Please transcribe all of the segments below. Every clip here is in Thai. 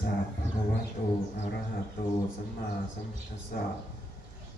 สะภะคะวะโตอะระหะโตสัมมาสัมพุทธัสสะ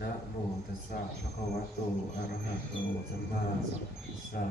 นะโมตัสสะภะคะวะโตอะระหะโตสัมมาสัมพุทธัสสะ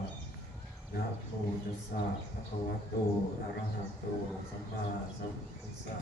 นะโมตัสสะภะคะวะโตอะระหะโตสัมมาสัมพุทธัสสะ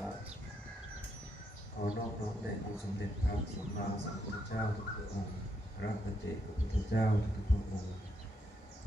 ขอนอบน้อมแด่องค์สมเด็จพระสัมมาสัมพุทธเจ้าทุกองค์พระปัจเจกพระพุทธเจ้าทุกพระองค์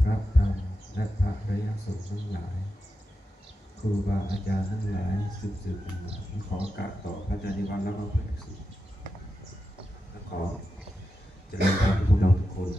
พระธรรมและพระระยะสงฆ์ทั้งหลาย ครูบาอาจารย์ทั้งหลายสืบสืบมาขอโอกาสต่อพระอาจารย์นิวัฒน์แล้วก็พระภิกษุและขอเจริญพรพวกเราทุกคน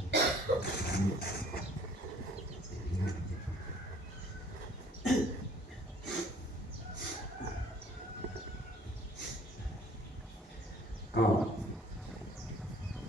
ก็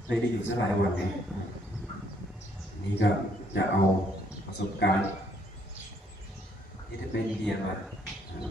ไม่ได้อยู่สักหลายวันนี่ยนี่ก็จะเอาประสบการณ์ เดียมา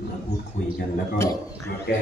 มาพูดคุยกันแล้วก็มาแก้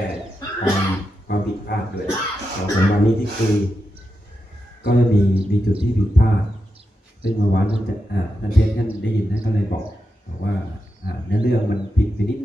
ความความผิดพลาดด้วยสองสามวันนี้ที่คุยก็จะมีมีจุดที่ผิดพลาด ซึ่งเมื่อวานท่านจะอ่าท่านเทศท่านได้ยินท่านก็เลยบอกบอกว่าอ่าเนื้อเรื่องมันผิดไปนิด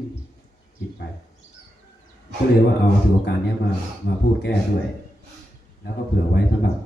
ผิดไป ก็เลยว่าเอาถือโอกาสนี้มามาพูดแก้ด้วย แล้วก็เผื่อไว้สำหรับ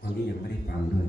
คนที่ยังไม่ได้ฟังด้วย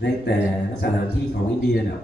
ในแต่สถานที่ของอินเดียเนี่ย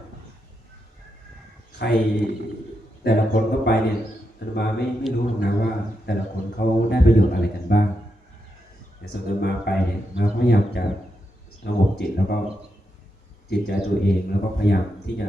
ใครแต่ละคนก็ไปเนี่ยอาตมาไม่ไม่รู้หรอกนะว่า แต่ละคนเขาได้ประโยชน์อะไรกันบ้างแต่ส่วนอาตมาไปเนี่ยมาพยายามจะสงบจิตแล้วก็จิตใจตัวเองแล้วก็พยายามที่จะ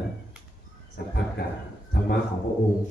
สัมผัสกับธรรมะของพระองค์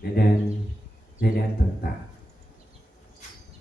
ในแดนในแดนต่าง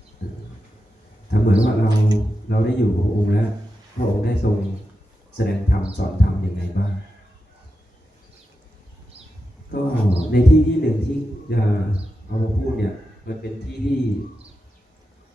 ๆทำเหมือนว่าเราเราได้อยู่พระองค์แล้วพระองค์ได้ทรงแสดงธรรมสอนธรรมยังไงบ้าง ก็ในที่ที่หนึ่งที่จะเอามาพูดเนี่ย มันเป็นที่ที่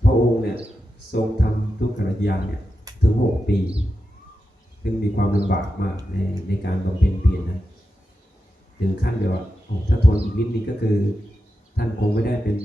พระองค์เนี่ยทรงทำทุกขลยานเนี่ยถึงหกปี ซึ่งมีความลำบากมากในในการบำเพ็ญเพียรนะถึงขั้นเดียวาโอ้ถ้าทนอีกนิดนี้ก็คือ ท่านคงไม่ได้เป็น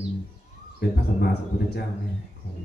เป็นพระสัมมาสัมพุทธเจ้าแน่คง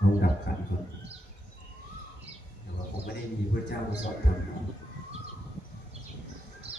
คงดับขันก่อนแต่ว่าคงไม่ได้มีพระเจ้ามาสอนธรรม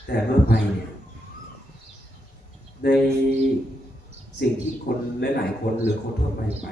แต่เมื่อไปเนี่ย ในสิ่งที่คนหลาย ๆ คนหรือคนทั่วไปไป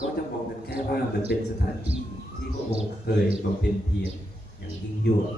ก็จะมองกันแค่ว่ามันเป็นสถานที่ที่พระองค์เคยบำเพ็ญเพียรอย่างยิ่งยวด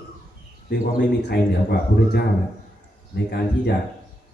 เรียกว่าไม่มีใครเหนือกว่าพระเจ้าแล้วในการที่จะ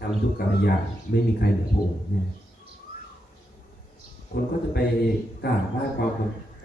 ทำทุกกัลยาไม่มีใครเหนือพระองค์เนี่ยคนก็จะไปกราบไหว้ความ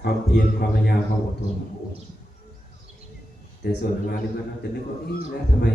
ความเพียรความพยายามความอดทนของพระองค์แต่ส่วนมาในนั้นเราจะนึกว่าเอ๊ะแล้วทำไม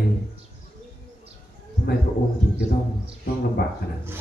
มพระองค์ถึงจะต้องต้องลำบากขนาดนี้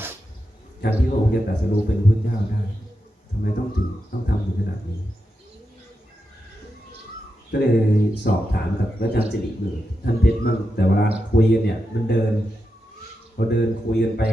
การที่พระองค์จะตรัสรู้เป็นพระเจ้าได้ทำไมต้องถึงต้องทำถึงขนาดนี้ ก็เลยสอบถามกับอาจารย์สิริมือท่านเพชรมั่งแต่เวลาคุยกันเนี่ย มันเดินพอเดินคุยกันไป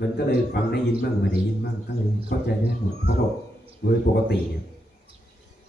มันก็เลยฟังได้ยินบ้างไม่ได้ยินบ้างก็เลยเข้าใจได้หมดเพราะบอกโดยปกติเนี่ย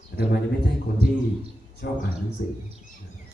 อาตมาจะไม่ใช่คนที่ชอบอ่านหนังสือ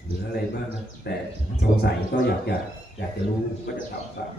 หรืออะไรบ้างนะแต่สงสัยก็อยากจะ อยากจะรู้ก็จะถามถาม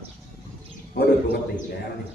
เพราะโดยปกติแล้วเนี่ย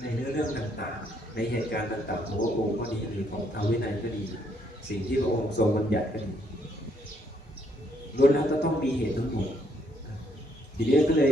ในเรื่องเรื่องต่างๆ ในเหตุการณ์ต่างๆของพระองค์ก็ดีหรือของทางวินัยก็ดี สิ่งที่พระองค์ทรงบัญญัติก็ดีล้วนแล้วก็ต้องมีเหตุทั้งหมดทีนี้ก็เลย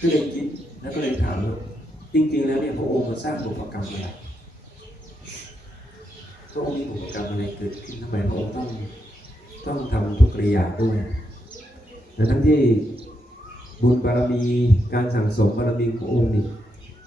ก็เลยคิดแล้วก็เลยถามว่าจริงๆแล้วเนี่ยพระองค์มาสร้างบุพกรรมอะไรพระองค์มีบุพกรรมอะไรเกิดขึ้นทำไมพระองค์ต้องต้องทำทุกกิริยาด้วย แต่ทั้งที่บุญบารมีการสั่งสมบารมีขององค์นี่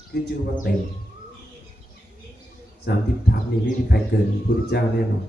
ขึ้นชื่อว่าเต็มสามทิฏฐานนี่ไม่มีใครเกินพระพุทธเจ้าแน่นอน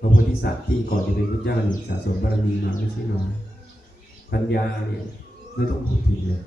พระพระโพธิสัตว์ที่ก่อนจะเป็นพระเจ้านี่สะสมบารมีมาไม่ใช่น้อยปัญญาเนี่ยไม่ต้องพูดถึงเลย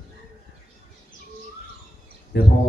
แต่พอ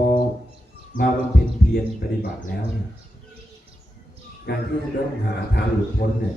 มาบำเพ็ญเพียรปฏิบัติแล้วเนี่ยการที่จะต้องหาทางหลุดพ้นเนี่ย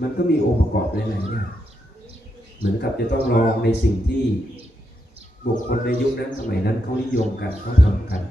มันก็มีองค์ประกอบหลายๆอย่าง เหมือนกับจะต้องลองในสิ่งที่บุคคลในยุคนั้นสมัยนั้นเขานิยมกันเขาทำกัน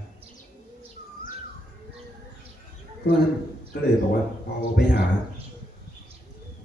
ก็นั้นก็เลยบอกว่าพอไปหา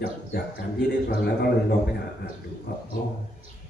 จากจากการที่ได้ฟังแล้วก็เลยลองไปหาอ่านดูก็อ๋อ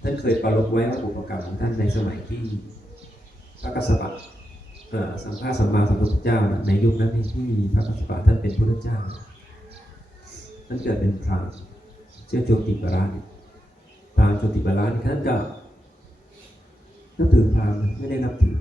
ท่านเคยประลบไว้ว่าบุพกรรมของท่านในสมัยที่พระกัสสปะเอ่อสัมภาสัมมาสัมพุทธเจ้าในยุคนั้นที่พระกัสสปะท่านเป็นพระพุทธเจ้าท่านเกิดเป็นพรามเชื่อโจติบาลานพ รามโจติบาลานท่านก็นับถือพราหมณ์ไม่ได้นับถือ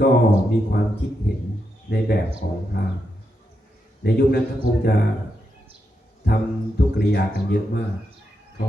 ก็มีความคิดเห็นในแบบของพราหมณ์ในยุคนั้นเขาคงจะทำทุกกิริยากันเยอะมากเขา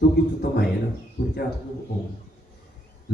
ทุกยุคทุกสมัยนะพุทธเจ้าทุกองค์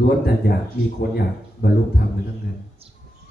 ล้วนแต่อยากมีคนอยากบรรลุธรรมกันทั้งนั้น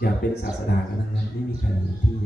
อยากเป็นศาสดากันทั้งนั้นไม่มีใครที่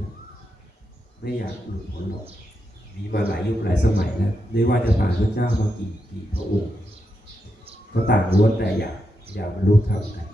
ไม่อยากหลุดพ้นหรอก มีมาหลายยุคหลายสมัยแล้วไม่ว่าจะผ่านพระเจ้ามากี่กี่พระองค์ก็ต่างล้วนแต่อยากอยากบรรลุธรรมกัน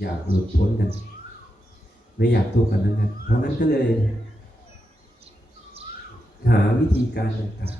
อยากหลุดพ้นกัน ไม่อยากทุกข์กันทั้งนั้นเพราะงั้นก็เลย หาวิธีการต่าง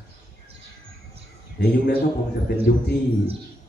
ๆในยุคนั้นก็คงจะเป็นยุคที่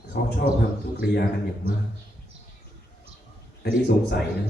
เขาชอบทำทุกกิริยากันอย่างมาก อันนี้สงสัยนะ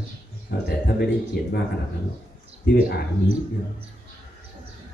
แต่ท่านไม่ได้เขียนมากขนาดนั้นที่ไปอ่านมีนิดเดีย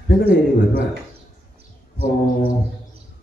นั่นก็เลยเหมือนว่า พอ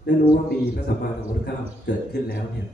ได้รู้ว่ามีพระสัมมาสัมพุทธเจ้าเกิดขึ้นแล้วเนี่ย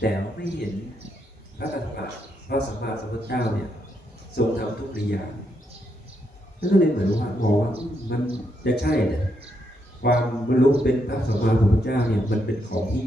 แต่ไม่เห็นพระตถาพระสัมมาสัมพุทธเจ้าเนี่ยทรงทำทุกกิริยานั่นก็เลยเหมือนว่าบอกว่ามันจะใช่เนี่ยความบรรลุเป็นพระสัมมาสัมพุทธเจ้าเนี่ยมันเป็นของที่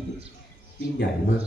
ยิ่งใหญ่มาก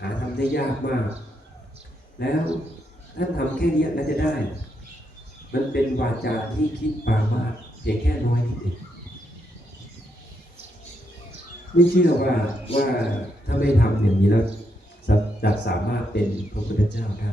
หาทำได้ยากมาก แล้วท่านทำแค่นี้แล้วจะได้ มันเป็นวาจาที่คิดปรามาส เพียงแค่น้อยนิดเองไม่เชื่อว่าว่าถ้าไม่ทำอย่างนี้แล้วจะสามารถเป็นพระพุทธเจ้าได้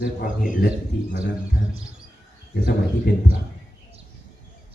ด้วยความเห็นและทิฏฐิมานั้นท่านในสมัยที่เป็นพระ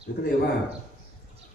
แล้วก็เลยว่า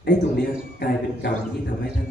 ไอ้ตรงเนี้ยกลายเป็นกรรมที่ทำให้ท่าน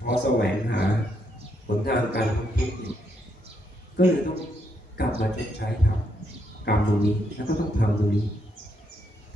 พอแสวงหาหนทางการพ้นทุกข์เนี่ก็เลยต้องกลับมาชดใช้ทำกรรมตรงนี้แล้วก็ต้องทำตรงนี้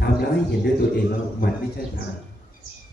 ทำแล้วให้เห็นด้วยตัวเองแล้วมันไม่ใช่ทาง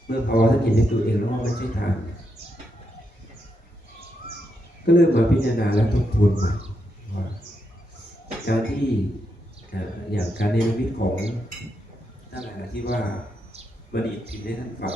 เมื่อพอท่านเห็นด้วยตัวเองแล้วว่าไม่ใช่ทาง ก็เริ่มมาพิจารณาและทบทวนใหม่ว่าการที่อย่างการเนรมิตของท่านอะไรที่ว่ามาดีพินให้ท่านฟัง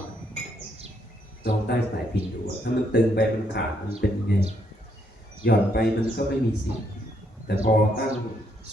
จองใต้สายพินดูว่าถ้ามันตึงไปมันขาดมันเป็นยังไงหย่อนไปมันก็ไม่มีเสียงแต่พอตั้ง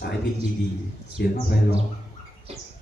สายพินดีๆ เสียงก็ไปร้อง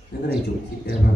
นั่นก็เลยจุดคิดได้ว่า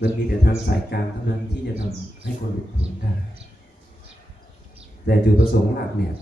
มันมีแต่ทางสายกลางเท่านั้นที่จะทำให้คนหลุดพ้นได้ แต่จุดประสงค์หลักเนี่ย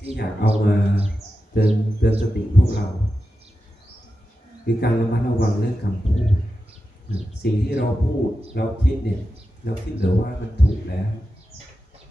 ที่อยากเอามาเตือนเตือนสติพวกเรา คือการระมัดระวังเรื่องคำพูดสิ่งที่เราพูดเราคิดเนี่ย เราคิดหรือว่ามันถูกแล้ว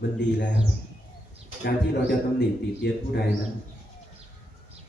มันดีแล้ว การที่เราจะตำหนิติเตียนผู้ใดนั้น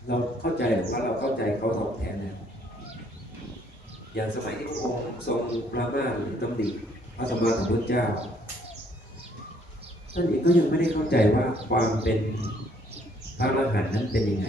เราเข้าใจหรือว่าเราเข้าใจเขาถ่องแท้แล้ว อย่างสมัยที่พระองค์ทรงปรามาหรือตำหนิพระสัมมาสัมพุทธเจ้าท่านเองก็ยังไม่ได้เข้าใจว่าความเป็นพระอรหันต์นั้นเป็นยังไง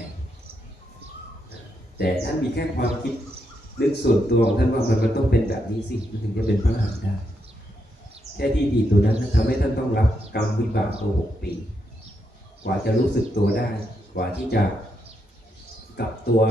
แต่ท่านมีแค่ความคิดนึกส่วนตัวของท่านว่ามันต้องเป็นแบบนี้สิมันถึงจะเป็นพระอรหันต์ได้แค่ที่ดีตัวนั้นทำให้ท่านต้องรับกรรมวิบากตัวหกปี กว่าจะรู้สึกตัวได้ กว่าที่จะกลับตัว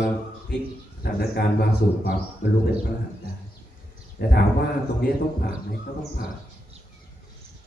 พลิก สถานการณ์มาสู่ความบรรลุเป็นพระอรหันต์ได้แต่ถามว่าตรงนี้ต้องผ่านไหมก็ต้องผ่าน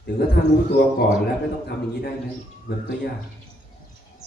ถึงก็ถ้ารู้ตัวก่อนแล้วไม่ต้องทำอย่างนี้ได้ไหมมันก็ยาก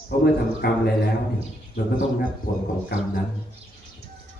เพราะเมื่อทำกรรมอะไรแล้วเนี่ยมันก็ต้องรับผลของกรรมนั้น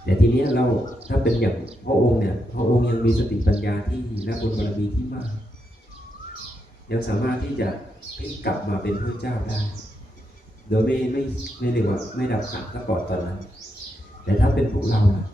แต่ทีนี้เราถ้าเป็นอย่างพระองค์เนี่ยพระองค์ยังมีสติปัญญาที่และบุญบารมีที่มากยังสามารถที่จะพลิกกลับมาเป็นพระเจ้าได้ โดยไม่ไม่ไม่เรียกว่าไม่ดับขัดซะก่อนตอนนั้น แต่ถ้าเป็นพวกเราล่ะ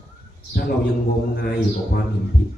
ถ้าเรายังงมงายอยู่กับความเห็นผิด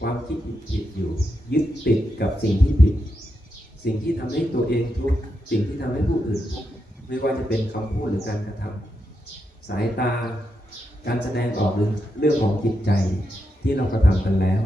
ความคิดผิดๆอยู่ ยึดติดกับสิ่งที่ผิด สิ่งที่ทำให้ตัวเองทุกข์สิ่งที่ทำให้ผู้อื่นทุกข์ไม่ว่าจะเป็นคำพูดหรือการกระทำสายตา การแสดงออกหรือเรื่องของจิตใจที่เรากระทำกันแล้ว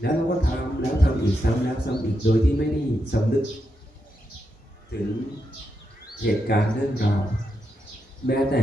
แล้วเราก็ทำแล้วทำอีกซ้ำแล้วซ้ำอีกโดยที่ไม่ได้สำนึก ถึงเหตุการณ์เรื่องราว แม้แต่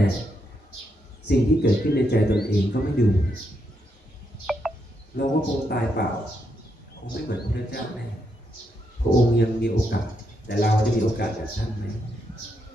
สิ่งที่เกิดขึ้นในใจตนเองก็ไม่ดู เราก็คงตายเปล่า คงไม่เหมือนพระเจ้าแน่พระองค์ยังมีโอกาส แต่เราได้มีโอกาสแบบท่านไหม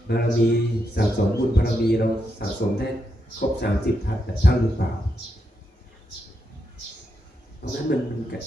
บารมีสะสมบุญบารมีเราสะสมได้ครบสามสิบทัศแบบท่านหรือเปล่าเพราะงั้นมันมันกัน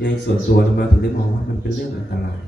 ในส่วนตัวเรามาถึงได้มองว่ามันเป็นเรื่องอันตราย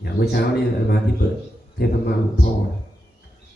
อย่างเมื่อเช้าเนี่ยอามาที่เปิดเทพมาหลวงพ่อ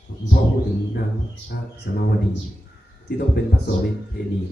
พ่อพูดถึงนางพระสมาวดี ที่ต้องเป็นพระโสริเทนี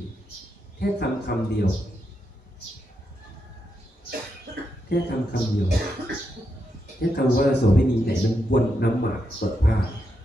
แค่คำคำเดียว แค่คำคำเดียว แค่คำว่าโสเภณีไหนมันวนน้ำหมากสดผ้า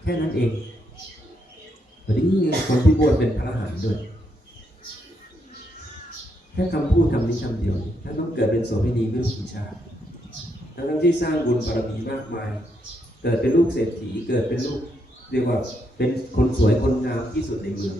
แค่นั้นเองวันนี้คนที่บวชเป็นพระอรหันต์ด้วยแค่คำพูดคำนี้คำเดียวถ้าต้องเกิดเป็นโสเภณีไม่รู้กี่ชาติทั้งที่สร้างบุญบารมีมากมาย เกิดเป็นลูกเศรษฐีเกิดเป็นลูก เรียกว่าเป็นคนสวยคนงามที่สุดในเมือง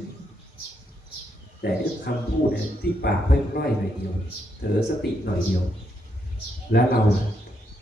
แต่เนี่ยคำพูดเนี่ยที่ปากพร่อยๆหน่อยเดียว เถอสติหน่อยเดียว แล้วเราน่ะ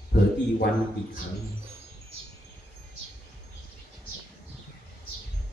เผลอกี่วันกี่ครั้ง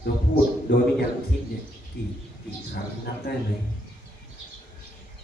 เราพูดโดยไม่ยังคิดเนี่ยกี่กี่ครั้งนับได้ไหม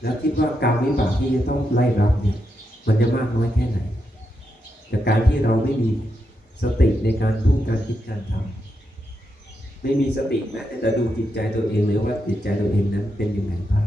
แล้วคิดว่ากรรมวิบากที่จะต้องไล่รับเนี่ย มันจะมากน้อยแค่ไหนจากการที่เราไม่มีสติในการพูดการคิดการทำ ไม่มีสติแม้แต่จะดูจิตใจตัวเองเลยว่าจิตใจตัวเองนั้นเป็นยังไงบ้าง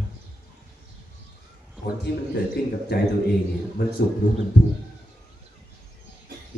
ผลที่มันเกิดขึ้นกับใจตัวเองเนี่ย มันสุขหรือมันทุกข์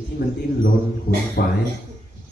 ที่มันดิ้นรนขวนขวาย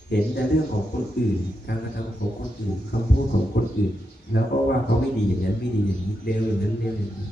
เห็นแต่เรื่องของคนอื่น การกระทำของคนอื่นคำพูดของคนอื่น แล้วก็ว่าเขาไม่ดีอย่างนั้นไม่ดีอย่างนี้เลวอย่างนั้นเลวอย่างนี้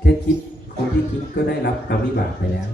แค่คิดคนที่คิดก็ได้รับกรรมวิบากไปแล้ว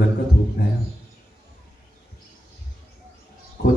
มันก็ถูกแล้ว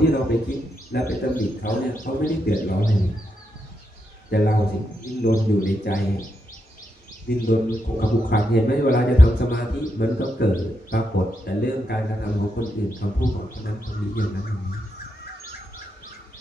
ที่เราไปคิดแล้วไปตำหนิเขาเนี่ยเขาไม่ได้เดือดร้อนเลยแต่เราสิยิ่งโดนอยู่ในใจยิ่งโดนขบุกขัดเห็นไหมเวลาจะทำสมาธิมันก็เกิดปรากฏ แต่เรื่องการกระทำของคนอื่นคำพูดของคนนั้นคนนี้อย่างนั้นอย่างนี้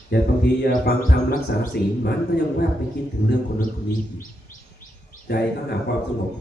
แต่บางทีฟังธรรมรักษาศีลมันก็ยังแวบไปคิดถึงเรื่องคนนั้นคนนี้อีกใจก็หาความสงบ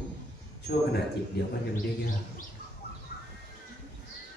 ชั่วขณะจิตเดียวก็ยังได้ยาก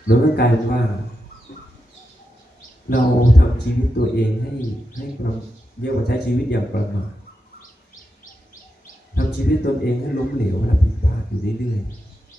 แล้วก็กลายเป็นว่า เราทำชีวิตตัวเองให้ให้ประเรียกว่าใช้ชีวิตอย่างประมาททำชีวิตตนเองให้ล้มเหลวและผิดพลาดอยู่เรื่อย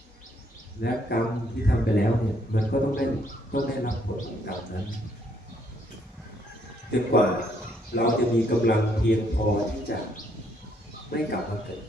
ๆและกรรมที่ทำไปแล้วเนี่ยมันก็ต้องได้ต้องได้รับผลของกรรมนั้นจนกว่าเราจะมีกำลังเพียงพอที่จะไม่กลับมาเกิด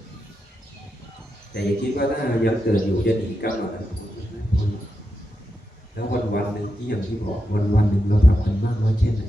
แต่อย่าคิดว่าถ้ายังเกิดอยู่จะหนีกรรมเหล่านั้น แล้ววันวันๆหนึ่งที่อย่างที่บอกวันวันๆหนึ่งเราทำกันมากน้อยแค่ไหน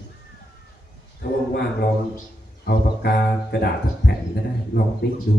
ถ้าว่างๆลองเอาปากกากระดาษทักแผ่นก็ได้ลองติ๊กดู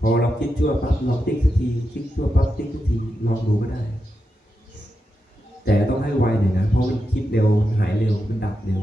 พอเราคิดชั่วปั๊บลองติ๊กสักทีคิดชั่วปั๊บติ๊กสักทีลองดูก็ได้ แต่ต้องให้ไวหน่อยนะเพราะมันคิดเร็วหายเร็วมันดับเร็ว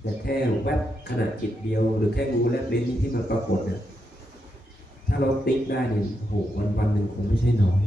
แต่แค่แวบขณะจิตเดียว หรือแค่งูแลบลิ้นที่มันปรากฏเนี่ยถ้าเราติ๊กได้เนี่ยโอ้โหวันวันๆหนึ่งคงไม่ใช่น้อย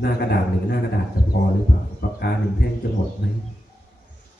หน้ากระดาษหนึ่งหน้ากระดาษจะพอหรือเปล่าปากกาหนึ่งแท่งจะหมดไหม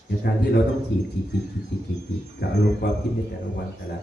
ในการที่เราต้องขีดขีดขีดขีดขีดขีดขีดกับอารมณ์ความคิดในแต่ละวันแต่ละ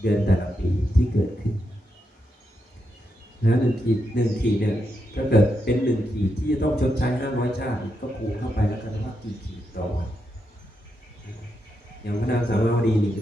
เดือนแต่ละปีที่เกิดขึ้นแล้วหนึ่งขีดหนึ่งขีดเนี่ยถ้าเกิดเป็นหนึ่งขีดที่จะต้องชดใช้ห้าร้อยชาติก็คูณเข้าไปแล้วกันว่ากี่ขีดต่อวันอย่างพระนางสามาวดีนี่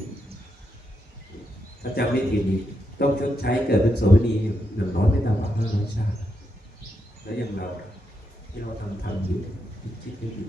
ถ้าจำไม่ผิดนี่ต้องชดใช้เกิดเป็นโสเภณีอย่งน้อยไม่ต่ำกว่าห้าร้อยชาติ แล้วอย่างเราที่เราทำทำอยู่คิดคิดอยู่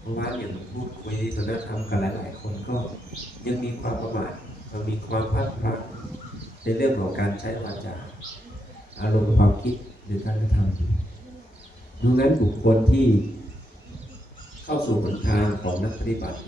เพราะว่าอย่างพูดคุยสนทนาธรรมกันหลายๆคนก็ยังมีความประมาทยังมีความพลาดพลั้งในเรื่องของการใช้วาจาอารมณ์ความคิดหรือการกระทำอยู่ดังนั้นบุคคลที่เข้าสู่หนทางของนักปฏิบัติ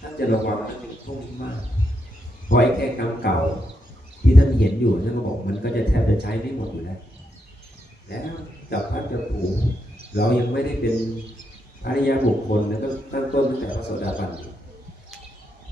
ท่านจะระวังเรื่องพวกนี้มากเพราะไอ้แค่กรรมเก่าที่ท่านเห็นอยู่ท่านก็บอกมันก็จะแทบจะใช้ไม่หมดอยู่แล้ว แล้วจับพัดจับผูเรายังไม่ได้เป็นอริยบุคคลแล้วก็ตั้งต้นตั้งแต่พระโสดาบัน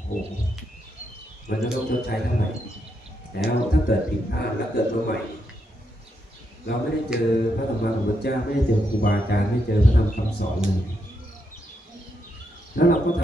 โอ้มันจะต้องชดใช้เท่าไหร่แล้วถ้าเกิดผิดพลาดแล้วเกิดมาใหม่ เราไม่ได้เจอพระธรรมของพระเจ้าไม่ได้เจอครูบาอาจารย์ไม่เจอพระธรรมคำสอนเลยแล้วเราก็ท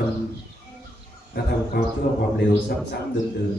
ำกระทำความชั่วความเร็วซ้ำๆเดิม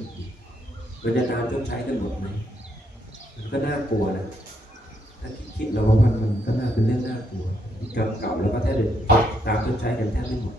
ๆมันจะตามชดใช้กันหมดไหมมันก็น่ากลัวนะ ถ้าคิดเราว่ามันมันก็น่าเป็นเรื่องน่ากลัวที่กรรมเก่าแล้วก็แทบจะตามชดใช้กันแทบไม่หมด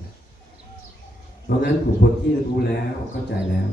เพราะงั้นบุคคลที่รู้แล้วเข้าใจแล้ว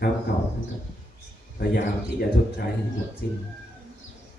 กรรมเก่าท่านก็พยายามที่จะชดใช้ให้หมดสิ้น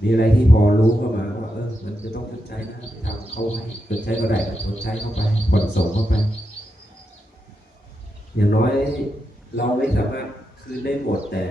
มีอะไรที่พอรู้ก็มาว่าเออ มันจะต้องชดใช้นะทำเข้าให้ชดใช้ก็ได้ชดใช้เข้าไปผ่อนส่งเข้าไป อย่างน้อยเราไม่สามารถคืนได้หมดแต่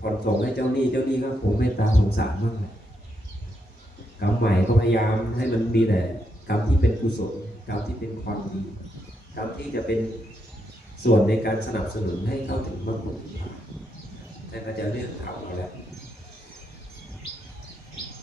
ผ่อนส่งให้เจ้าหนี้เจ้าหนี้ก็คงเมตตาสงสารมากเลย กรรมใหม่ก็พยายามให้มันมีแต่กรรมที่เป็นกุศลกรรมที่เป็นความดีกรรมที่จะเป็นส่วนในการสนับสนุนให้เข้าถึงมรรคผลนิพพานแต่ก็จะเลือกทำเอาแหละ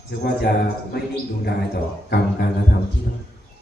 เรียกว่าจะไม่นิ่งดูดายต่อกรรมการกระทำที่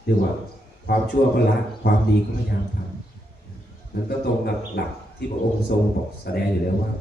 เรียกว่าความชั่วก็ละความดีก็พยายามทำมันก็ตรงกับหลักที่พระองค์ทรงบอกแสดงอยู่แล้วว่า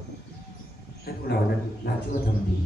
ให้พวกเรานั้นละชั่วทำดี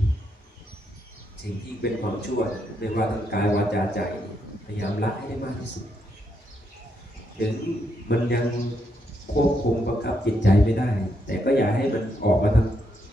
สิ่งที่เป็นความชั่วไม่ว่าทางกายวาจาใจ พยายามละให้ได้มากที่สุดถึงมันยังควบคุมบังคับจิตใจไม่ได้ แต่ก็อย่าให้มันออกมาทาง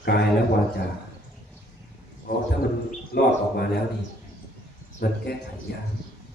กายและวาจาเพราะถ้ามันรอดออกมาแล้วนี่ มันแก้ไขยาก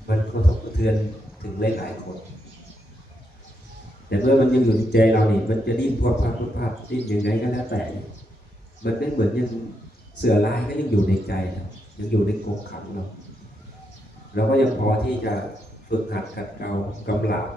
มันกระทบกระเทือนถึงหลายๆคน แต่เมื่อมันยังอยู่ในใจเรานี่มันจะดิ้นพวดพลาดพวดพลาดดิ้นยังไงก็แล้วแต่ มันไม่เหมือนยังเสือร้ายก็ยังอยู่ในใจเรา ยังอยู่ในกรงขังเราเราก็ยังพอที่จะฝึกหัดขัดเกลากำลัง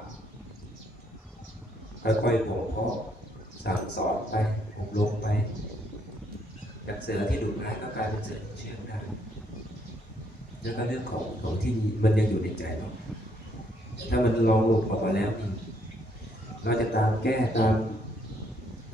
ค่อยๆบ่มเพาะสั่งสอนไปอบรมไปจากเสือที่ดุร้ายก็กลายเป็นเสือที่เชื่องได้แล้วก็เรื่องของของที่มันยังอยู่ในใจเราถ้ามันลองหลุดออกมาแล้วนี่เราจะตามแก้ตาม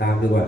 ตามดีกว่า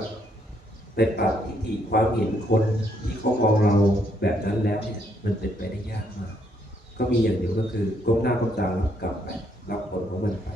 ไปปรับทิฏฐิความเห็นคนที่เขามองเราแบบนั้นแล้วเนี่ยมันเป็นไปได้ยากมาก ก็มีอย่างเดียวก็คือก้มหน้าก้มตารับกลับไปรับผลของมันไป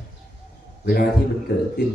เวลาที่มันเกิดขึ้น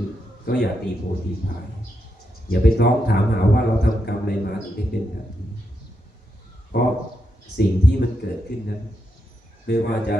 ก็อย่าตีโพตีพาย อย่าไปท้องถามหาว่าเราทำกรรมอะไรมาถึงได้เป็นแบบนี้เพราะสิ่งที่มันเกิดขึ้นนั้น ไม่ว่าจะ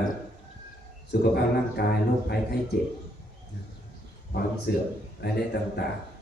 สุขภาพร่างกายโรคภัยไข้เจ็บความเสื่อมอะไรต่างๆ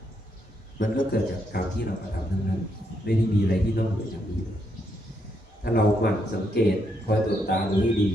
มันก็เกิดจากกรรมที่เรากระทำทั้งนั้น ไม่ได้มีอะไรที่นอกเหนือจากนี้ ถ้าเราหมั่นสังเกตคอยตรวจตาดูให้ดี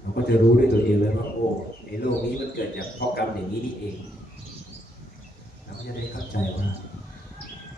เราก็จะรู้ด้วยตัวเองเลยว่าโอ้ในโลกนี้มันเกิดจากเพราะกรรมอย่างนี้นี่เอง เราก็จะได้เข้าใจว่า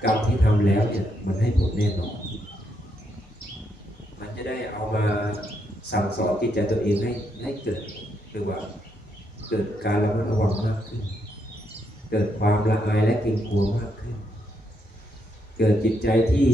กรรมที่ทำแล้วเนี่ยมันให้ผลแน่นอน มันจะได้เอามาสั่งสอนจิตใจตัวเองให้ให้เกิดหรือว่า เกิดการระมัดระวังมากขึ้น เกิดความละอายและเกรงกลัวมากขึ้น เกิดจิตใจที่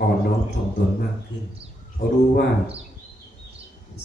อ่อนน้อมถ่อมตนมากขึ้น เขารู้ว่า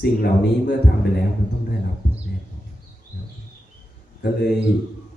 สิ่งเหล่านี้เมื่อทำไปแล้วมันต้องได้รับผลแน่นอนก็เลย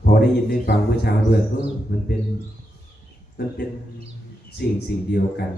พอได้ยินได้ฟังเมื่อเช้าด้วยเออมันเป็นมันเป็นสิ่งสิ่งเดียวกัน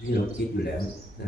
ที่เราคิดอยู่แล้วนะ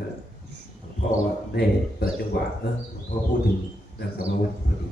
พอได้เปิดจังหวะเออพอพูดถึงนางสมาวัตพอดี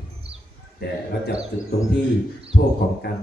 แต่เราจับจุดตรงที่โทษของการ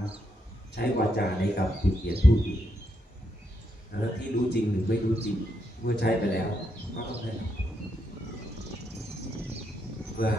ใช้วาจาในการปิดเกียรติผู้อื่นแล้วที่รู้จริงหรือไม่รู้จริง เมื่อใช้ไปแล้วก็ต้องได้เพื่อ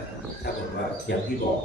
ถ้าบอกว่าอย่างที่บอก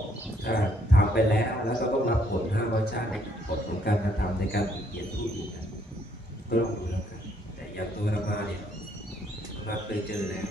ถ้าทำไปแล้วแล้วก็ต้องรับผลห้าร้อยชาติในผลของการกระทำในการปิดเกียรติผู้อื่นนั้นก็ลองดูแล้วกันแต่อย่างตัวเรามาเนี่ยเราเคยเจอแล้ว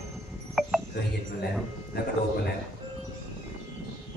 เคยเห็นมาแล้ว แล้วก็โดนมาแล้ว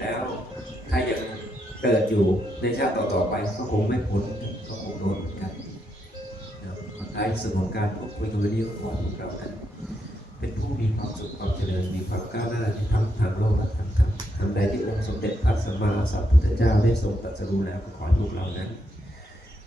แล้วถ้ายังเกิดอยู่ในชาติต่อๆไปก็คงไม่พ้นก็คงโดนเหมือนกันนะขอท้ายสุดของการพูดคุยกันวันนี้ก็ขอให้เรานั้นเป็นผู้มีความสุขความเจริญมีความก้าวหน้าในทั้งทางโลกและทางธรรมทางใดที่องค์สมเด็จพระสัมมาสัมพุทธเจ้าได้ทรงตรัสรู้แล้วก็ขอให้พวกเรานั้น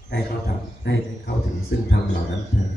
ได้เข้าทำได้ได้เข้าถึงซึ่งธรรมเหล่านั้นเถิด